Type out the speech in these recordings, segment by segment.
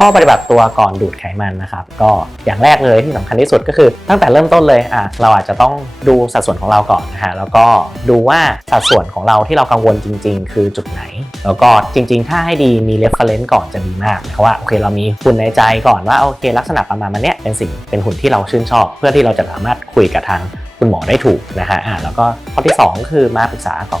ข้อปฏิบัติตัวก่อนดูดไขมันนะครับ ก็อย่างแรกเลยที่สำคัญที่สุดก็คือตั้งแต่เริ่มต้นเลยอะเราอาจจะต้องดูสัดส่วนของเราก่อนนะฮะแล้วก็ดูว่าสัดส่วนของเราที่เรากังวลจริง ๆ คือจุดไหน แล้วก็จริง ๆ ถ้าให้ดีมี reference ก่อนจะดีมากเพราะว่าโอเคเรามีหุ่นในใจก่อนว่าโอเค ลักษณะประมาณมันเนี้ยเป็นสิ่งเป็นหุ่นที่เราชื่นชอบ เพื่อที่เราจะสามารถคุยกับทาง คุณหมอได้ถูกนะฮะอ่าแล้วก็ข้อที่ 2 คือมาปรึกษากับ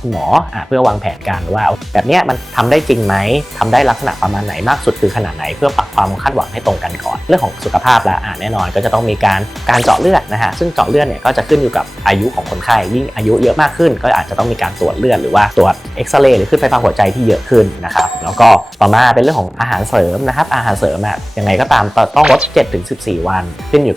คุณหมออ่าเพื่อวางแผนการว่า แบบนี้มันทำได้จริงไหมทำได้ลักษณะประมาณไหนมากสุดคือขนาดไหน เพื่อปรับความคาดหวังให้ตรงกันก่อน เรื่องของสุขภาพละอ่าแน่นอนก็จะต้องมีการการเจาะเลือดนะฮะซึ่งเจาะเลือดเนี่ยก็จะขึ้นอยู่กับอายุของคนไข้ยิ่งอายุเยอะมากขึ้น ก็อาจจะต้องมีการตรวจเลือดหรือว่าตรวจเอ็กซเรย์หรือขึ้นไฟฟ้าหัวใจที่เยอะขึ้นนะครับ แล้วก็ต่อมาเป็นเรื่องของอาหารเสริมนะครับ อาหารเสริมอะยังไงก็ตามต้องงด7-14 วัน ขึ้นอยู่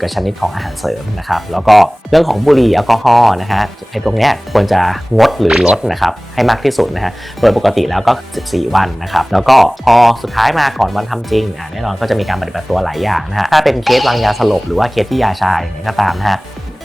กับชนิดของอาหารเสริมนะครับ แล้วก็เรื่องของบุหรี่แอลกอฮอล์นะฮะไอ้ตรงเนี้ยควรจะงดหรือลดนะครับให้มากที่สุดนะฮะโดยปกติแล้วก็ 14 วันนะครับ แล้วก็พอสุดท้ายมาก่อนวันทำจริงอะแน่นอนก็จะมีการปฏิบัติตัวหลายอย่างนะฮะถ้าเป็นเคสวางยาสลบหรือว่าเคสที่ยาชาอย่างไรก็ตามนะฮะ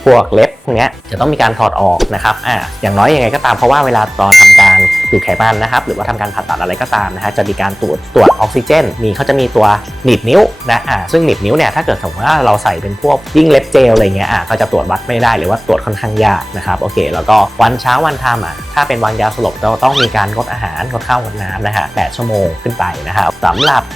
พวกเล็บพวกเนี้ยจะต้องมีการถอดออกนะครับอ่าอย่างน้อยยังไงก็ตามเพราะว่าเวลาตอนทำการ ดูดไขมันนะครับ หรือว่าทำการผ่าตัดอะไรก็ตามนะฮะจะมีการตรวจตรวจออกซิเจน มีเขาจะมีตัวหนีบนิ้วนะอ่าซึ่งหนีบนิ้วเนี่ยถ้าเกิดสมมติว่าเราใส่เป็นพวกยิ่งเล็บเจลอะไรเงี้ยอ่าก็จะตรวจวัดไม่ได้หรือว่าตรวจค่อนข้างยากนะครับโอเค แล้วก็วันเช้าวันทำอะถ้าเป็นวางยาสลบเราต้องมีการงดอาหารงดข้าวงดน้ำนะฮะ8ชั่วโมงขึ้นไปนะครับสำหรับเค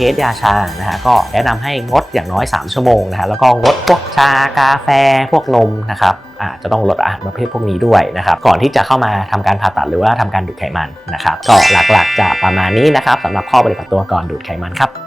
สยาชานะฮะก็แนะนำให้งดอย่างน้อย 3 ชั่วโมงนะฮะแล้วก็งดพวกชากาแฟพวกนมนะครับอาจจะต้องลดอาหารประเภทพวกนี้ด้วยนะครับก่อนที่จะเข้ามาทำการผ่าตัดหรือว่าทำการดูดไขมันนะครับก็หลักๆจะประมาณนี้นะครับสำหรับข้อปฏิบัติตัวก่อนดูดไขมันครับ